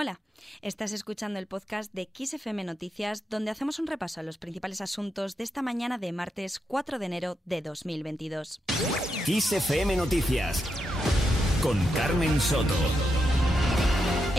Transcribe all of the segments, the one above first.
Hola, estás escuchando el podcast de XFM Noticias, donde hacemos un repaso a los principales asuntos de esta mañana de martes 4 de enero de 2022. XFM Noticias con Carmen Soto.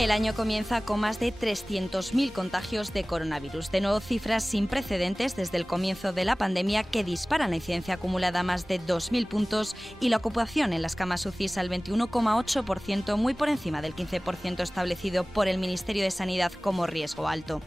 El año comienza con más de 300.000 contagios de coronavirus, de nuevo cifras sin precedentes desde el comienzo de la pandemia que disparan la incidencia acumulada a más de 2.000 puntos y la ocupación en las camas UCI al 21,8%, muy por encima del 15% establecido por el Ministerio de Sanidad como riesgo alto.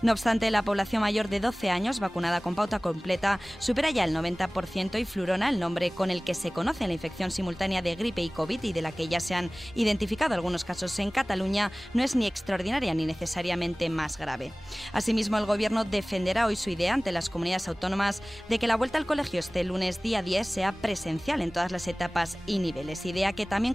No obstante, la población mayor de 12 años vacunada con pauta completa supera ya el 90% y Flurona, el nombre con el que se conoce la infección simultánea de gripe y COVID y de la que ya se han identificado algunos casos en Cataluña, no es ni extraordinaria ni necesariamente más grave. Asimismo, el Gobierno defenderá hoy su idea ante las comunidades autónomas de que la vuelta al colegio este lunes día 10 sea presencial en todas las etapas y niveles, idea que también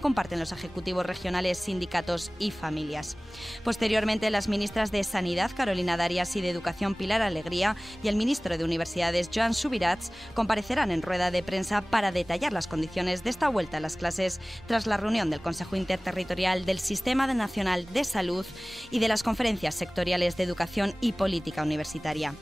comparten los ejecutivos regionales, sindicatos y familias. Posteriormente, las ministras de Sanidad, Carolina Darias, y de Educación, Pilar Alegría, y el ministro de Universidades, Joan Subirats, comparecerán en rueda de prensa para detallar las condiciones de esta vuelta a las clases tras la reunión del Consejo Interterritorial del Sistema Nacional de Salud y de las conferencias sectoriales de educación y política universitaria.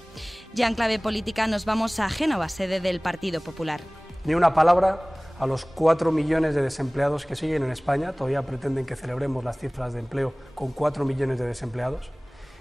Ya en clave política nos vamos a Génova, sede del Partido Popular. Ni una palabra a los cuatro millones de desempleados que siguen en España. Todavía pretenden que celebremos las cifras de empleo con cuatro millones de desempleados.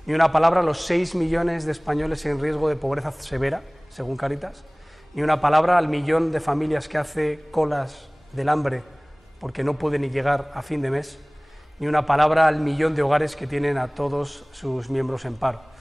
Ni una palabra a los seis millones de españoles en riesgo de pobreza severa, según Caritas. Ni una palabra al millón de familias que hace colas del hambre porque no pueden ni llegar a fin de mes ni una palabra al millón de hogares que tienen a todos sus miembros en paro.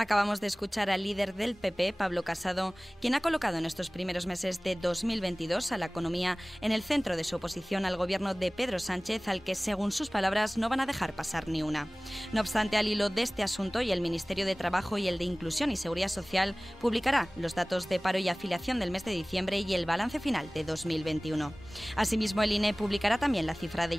Acabamos de escuchar al líder del PP, Pablo Casado, quien ha colocado en estos primeros meses de 2022 a la economía en el centro de su oposición al gobierno de Pedro Sánchez, al que, según sus palabras, no van a dejar pasar ni una. No obstante, al hilo de este asunto y el Ministerio de Trabajo y el de Inclusión y Seguridad Social publicará los datos de paro y afiliación del mes de diciembre y el balance final de 2021. Asimismo, el INE publicará también la cifra de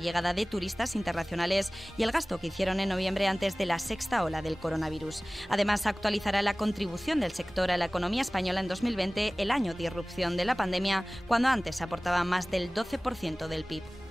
llegada de turistas internacionales y el gasto que hicieron en noviembre antes de la sexta ola del coronavirus. Además, actualizará la contribución del sector a la economía española en 2020, el año de irrupción de la pandemia, cuando antes aportaba más del 12% del PIB.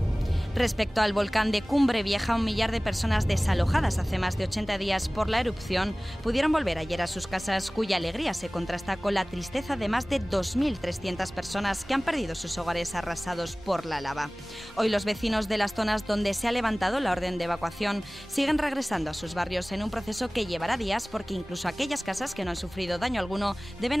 Respecto al volcán de Cumbre Vieja, un millar de personas desalojadas hace más de 80 días por la erupción pudieron volver ayer a sus casas, cuya alegría se contrasta con la tristeza de más de 2.300 personas que han perdido sus hogares arrasados por la lava. Hoy los vecinos de las zonas donde se ha levantado la orden de evacuación siguen regresando a sus barrios en un proceso que llevará días porque incluso aquellas casas que no han sufrido daño alguno deben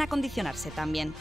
acondicionarse también.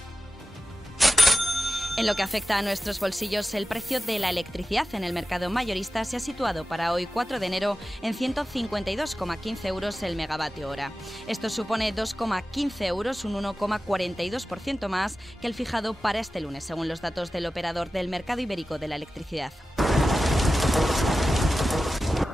En lo que afecta a nuestros bolsillos, el precio de la electricidad en el mercado mayorista se ha situado para hoy 4 de enero en 152,15 euros el megavatio hora. Esto supone 2,15 euros, un 1,42% más que el fijado para este lunes, según los datos del operador del mercado ibérico de la electricidad.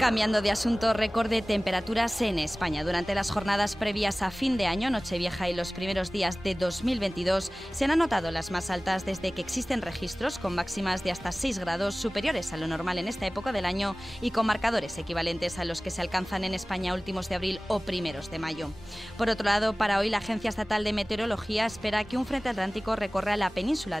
Cambiando de asunto, récord de temperaturas en España. Durante las jornadas previas a fin de año, Nochevieja y los primeros días de 2022 se han anotado las más altas desde que existen registros con máximas de hasta 6 grados superiores a lo normal en esta época del año y con marcadores equivalentes a los que se alcanzan en España últimos de abril o primeros de mayo. Por otro lado, para hoy la Agencia Estatal de Meteorología espera que un frente atlántico recorra la península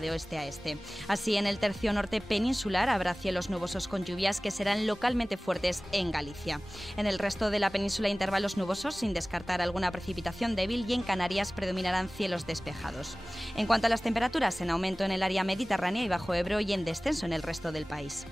de oeste a este. Así, en el tercio norte peninsular habrá cielos nubosos con lluvias que serán localmente fuertes en Galicia. En el resto de la península intervalos nubosos sin descartar alguna precipitación débil y en Canarias predominarán cielos despejados. En cuanto a las temperaturas, en aumento en el área mediterránea y bajo Ebro y en descenso en el resto del país.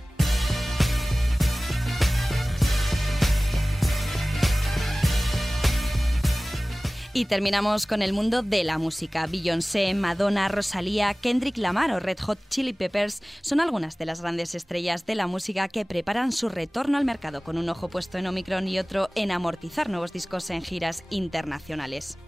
Y terminamos con el mundo de la música. Beyoncé, Madonna, Rosalía, Kendrick Lamar o Red Hot Chili Peppers son algunas de las grandes estrellas de la música que preparan su retorno al mercado con un ojo puesto en Omicron y otro en amortizar nuevos discos en giras internacionales.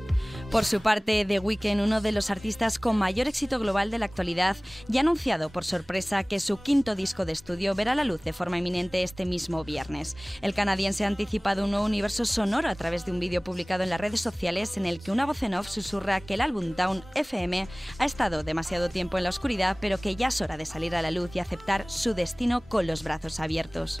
Por su parte, The Weeknd, uno de los artistas con mayor éxito global de la actualidad, ya ha anunciado por sorpresa que su quinto disco de estudio verá la luz de forma inminente este mismo viernes. El canadiense ha anticipado un nuevo universo sonoro a través de un vídeo publicado en las redes sociales en el que una voz en off susurra que el álbum Down FM ha estado demasiado tiempo en la oscuridad, pero que ya es hora de salir a la luz y aceptar su destino con los brazos abiertos.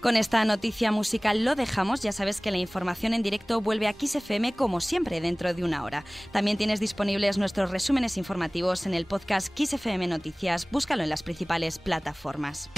Con esta noticia musical lo dejamos. Ya sabes que la información en directo vuelve a FM como siempre dentro de una hora. También tienes disponibles nuestros resúmenes informativos en el podcast FM Noticias. Búscalo en las principales plataformas.